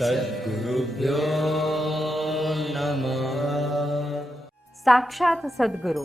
સદગુરુભ્યો નમઃ સાક્ષાત સદગુરુ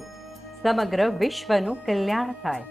સમગ્ર વિશ્વનું કલ્યાણ થાય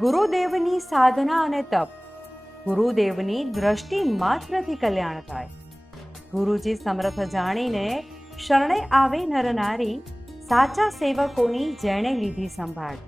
ગુરુદેવની સાધના અને તપ ગુરુદેવની દ્રષ્ટિ માત્રથી કલ્યાણ થાય ગુરુજી સમર્થ જાણીને શરણે આવે નરનારી સાચા સેવકોની જેણે લીધી સંભાળ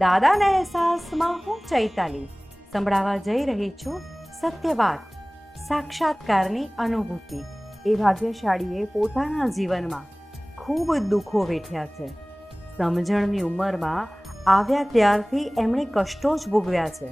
દાદાના અહેસાસમાં હું ચૈતાલી સંભળાવા જઈ રહી છું સત્ય વાત સાક્ષાત્કારની અનુભૂતિ. એ ભાગ્યશાળીએ પોતાના જીવનમાં ખૂબ દુઃખો વેઠ્યા છે. સમજણની ઉંમરમાં આવ્યા ત્યારથી એમણે કષ્ટો જ ભોગવ્યા છે.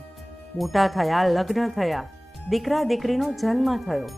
મોટા થયા, લગ્ન થયા, દીકરા દીકરીનો જન્મ થયો.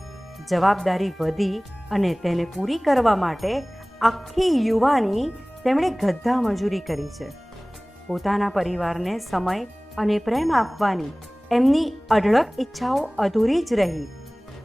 જવાબદારી વધી અને તેને પૂરી કરવા માટે આખી યુવાની તેમણે ગદ્દા મજૂરી કરી છે. પોતાના પરિવારને સમય અને પ્રેમ આપવાની એમની અઢળક ઈચ્છાઓ અધૂરી જ રહી.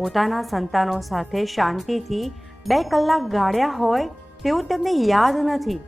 પોતાના સંતાનો સાથે શાંતિથી બે કલાક ગાળ્યા હોય તેવું તેમને યાદ નથી.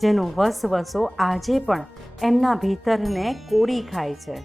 જેનો વસવસો આજે પણ એમના ભીતરને કોરી ખાય છે.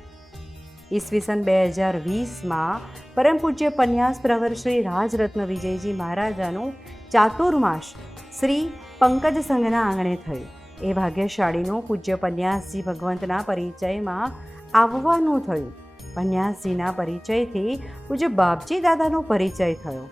ઈસવીસન બે હજાર વીસમાં પરમ પૂજ્ય પન્યાસ પ્રવર શ્રી રાજરત્ન વિજયજી મહારાજાનું ચાતુર્માસ શ્રી પંકજ સંઘના આંગણે થયું. એ ભાગ્યશાળીનું પૂજ્ય પન્યાસજી ભગવંતના પરિચયમાં આવવાનું થયું. પન્યાસજીના પરિચયથી પૂજ્ય બાપજી દાદાનો પરિચય થયો.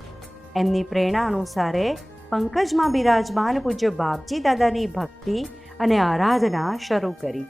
એમની પ્રેરણા અનુસારે પંકજમાં બિરાજમાન પૂજ્ય બાપજી દાદાની ભક્તિ અને આરાધના શરૂ કરી.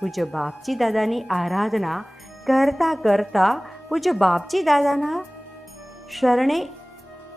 પૂજ્ય બાપજી દાદાની આરાધના કરતા કરતા પૂજ્ય બાપજી દાદાના શરણે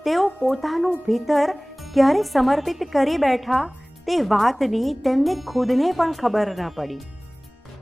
તેઓ પોતાનું ભીતર ક્યારે સમર્પિત કરી બેઠા તે વાતની તેમને ખુદને પણ ખબર ન પડી.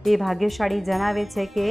તે ભાગ્યશાળી જણાવે છે કે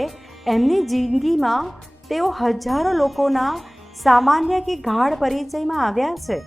એમની જિંદગીમાં તેઓ હજારો લોકોના સામાન્ય કે ગાઢ પરિચયમાં આવ્યા છે.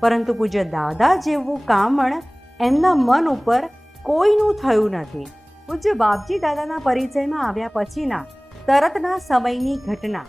પરંતુ પૂજ્ય દાદા જેવું કામણ એમના મન ઉપર કોઈનું થયું નથી. પૂજ્ય બાપજી દાદાના પરિચયમાં આવ્યા પછીના તરતના સમયની ઘટના.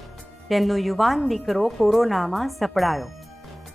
તેમનો યુવાન દીકરો કોરોનામાં સપડાયો.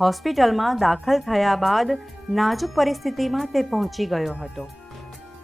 હોસ્પિટલમાં દાખલ થયા બાદ નાજુક પરિસ્થિતિમાં તે પહોંચી ગયો હતો.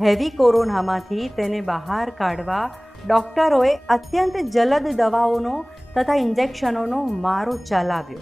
હેવી કોરોનામાંથી તેને બહાર કાઢવા ડૉક્ટરોએ અત્યંત જલદ દવાઓનો તથા ઇન્જેક્શનોનો મારો ચલાવ્યો.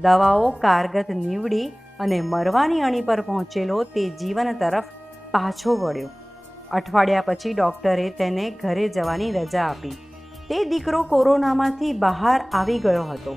દવાઓ કારગત નીવડી અને મરવાની અણી પર પહોંચેલો તે જીવન તરફ પાછો વળ્યો. અઠવાડિયા પછી ડૉક્ટરે તેને ઘરે જવાની રજા આપી. તે દીકરો કોરોનામાંથી બહાર આવી ગયો હતો.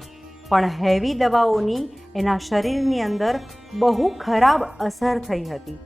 પણ હેવી દવાઓની એના શરીરની અંદર બહુ ખરાબ અસર થઈ હતી.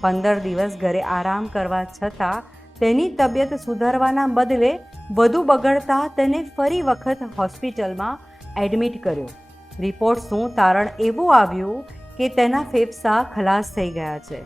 પંદર દિવસ ઘરે આરામ કરવા છતાં તેની તબિયત સુધારવાના બદલે વધુ બગડતા તેને ફરી વખત હોસ્પિટલમાં એડમિટ કર્યો. રિપોર્ટ્સનું તારણ એવું આવ્યું કે તેના ફેફસા ખલાસ થઈ ગયા છે.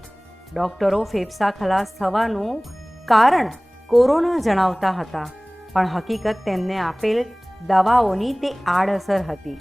ડૉક્ટરો ફેફસા ખલાસ થવાનું કારણ કોરોના જણાવતા હતા, પણ હકીકત તેમને આપેલ દવાઓની તે આડઅસર હતી.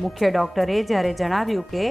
મુખ્ય ડૉક્ટરે જ્યારે જણાવ્યું કે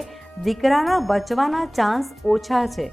દીકરાના બચવાના ચાન્સ ઓછા છે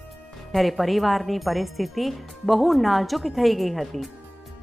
ત્યારે પરિવારની પરિસ્થિતિ બહુ નાજુક થઈ ગઈ હતી.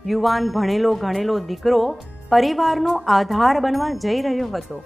યુવાન ભણેલો ગણેલો દીકરો પરિવારનો આધાર બનવા જઈ રહ્યો હતો.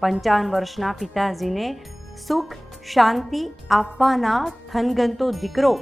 પંચાવન વર્ષના પિતાજીને સુખ, શાંતિ આપવાના થનગનતો દીકરો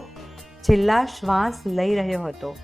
છેલ્લા શ્વાસ લઈ રહ્યો હતો.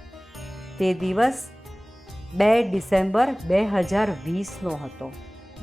તે દિવસ બે ડિસેમ્બર બે હજાર વીસનો હતો.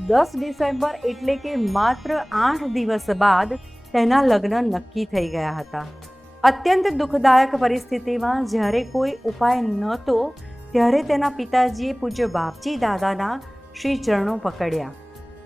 દસ ડિસેમ્બર એટલે કે માત્ર આઠ દિવસ બાદ તેના લગ્ન નક્કી થઈ ગયા હતા. અત્યંત દુઃખદાયક પરિસ્થિતિમાં જ્યારે કોઈ ઉપાય નહોતો, ત્યારે તેના પિતાજીએ પૂજ્ય બાપજી દાદાના શ્રી ચરણો પકડ્યા.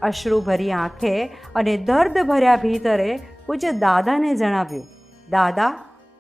અશ્રુભરી આંખે અને દર્દ ભર્યા ભીતરે પૂજ્ય દાદાને જણાવ્યું, દાદા,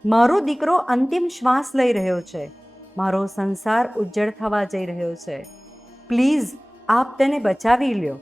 મારો દીકરો અંતિમ શ્વાસ લઈ રહ્યો છે. મારો સંસાર ઉજ્જળ થવા જઈ રહ્યો છે. પ્લીઝ, આપ તેને બચાવી લ્યો.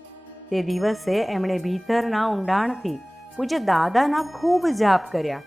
તે દિવસે એમણે ભીતરના ઊંડાણથી પૂજ્ય દાદાના ખૂબ જાપ કર્યા.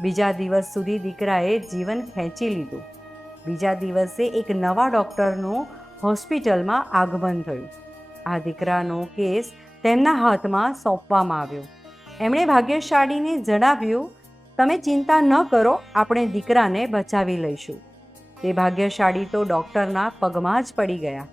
બીજા દિવસ સુધી દીકરાએ જીવન ખેંચી લીધું. બીજા દિવસે એક નવા ડૉક્ટરનું હોસ્પિટલમાં આગમન થયું. આ દીકરાનો કેસ તેમના હાથમાં સોંપવામાં આવ્યો. એમણે ભાગ્યશાળીને જણાવ્યું, તમે ચિંતા ન કરો, આપણે દીકરાને બચાવી લઈશું. તે ભાગ્યશાળી તો ડૉક્ટરના પગમાં જ પડી ગયા.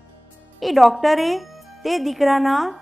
એ ડૉક્ટરે તે દીકરાના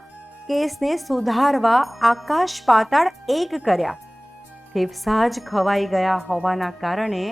કેસને સુધારવા આકાશ પાતાળ એક કર્યા. ફેફસા જ ખવાઈ ગયા હોવાના કારણે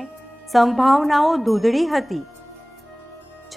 સંભાવનાઓ દૂધળી હતી.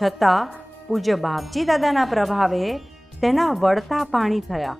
છતાં પૂજ્ય બાપજી દાદાના પ્રભાવે તેના વળતા પાણી થયા.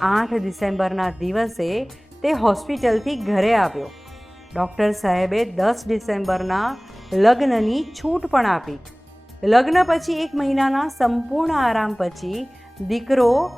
આઠ ડિસેમ્બરના દિવસે તે હોસ્પિટલથી ઘરે આવ્યો. ડૉક્ટર સાહેબે દસ ડિસેમ્બરના લગ્નની છૂટ પણ આપી. લગ્ન પછી એક મહિનાના સંપૂર્ણ આરામ પછી દીકરો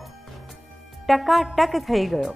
ટકાટક થઈ ગયો.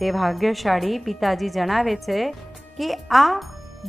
તે ભાગ્યશાળી પિતાજી જણાવે છે કે આ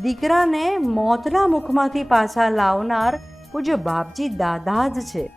દીકરાને મોતના મુખમાંથી પાછા લાવનાર પૂજ્ય બાપજી દાદા જ છે.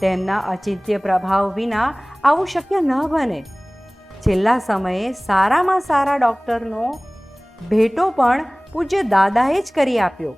તેમના અચિંત્ય પ્રભાવ વિના આવું શક્ય ન બને. છેલ્લા સમયે સારામાં સારા ડૉક્ટરનો ભેટો પણ પૂજ્ય દાદાએ જ કરી આપ્યો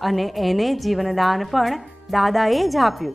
અને એને જીવનદાન પણ દાદાએ જ આપ્યું.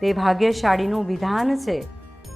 તે ભાગ્યશાળીનું વિધાન છે.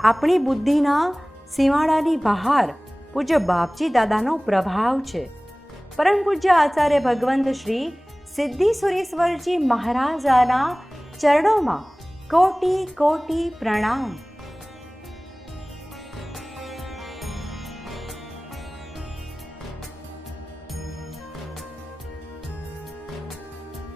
આપણી બુદ્ધિના સીમાડાની બહાર પૂજ્ય બાપજી દાદાનો પ્રભાવ છે. પરમ પૂજ્ય આચાર્ય ભગવંત શ્રી સિદ્ધિ સુરેશ્વરજી મહારાજાના ચરણોમાં કોટી કોટી પ્રણામ.